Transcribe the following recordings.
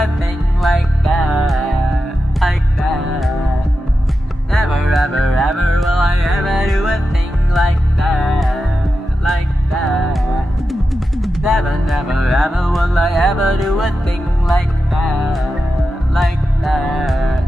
a thing like that, like that. Never, ever, ever will I ever do a thing like that, like that. Never, never, ever will I ever do a thing like that, like that.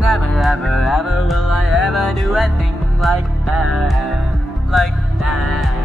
Never, ever, ever will I ever do a thing like that, like that.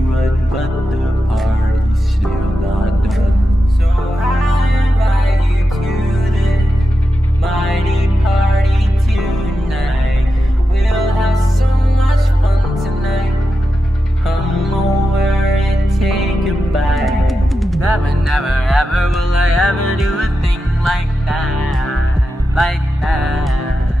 Never, ever will I ever do a thing like that, like that.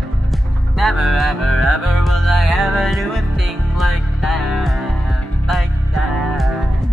Never, ever, ever will I ever do a thing like that, like that.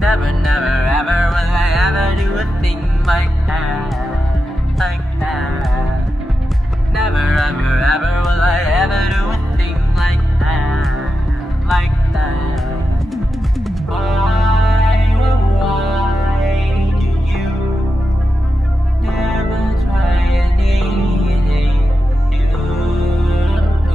Never, never, ever will I ever do a thing like that,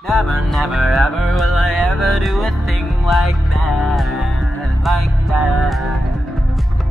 Never, never, ever will I ever do a thing like that, like that.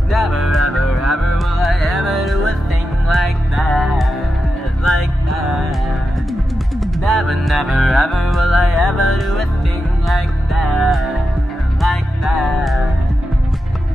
Never, ever, ever will I ever do a thing like that, like that. Never, never, ever will I ever do a thing like that, like that.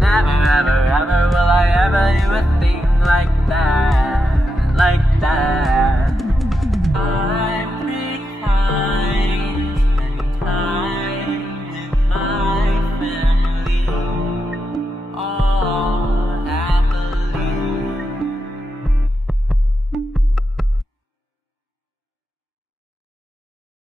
Never, ever, ever will I ever do a thing like that.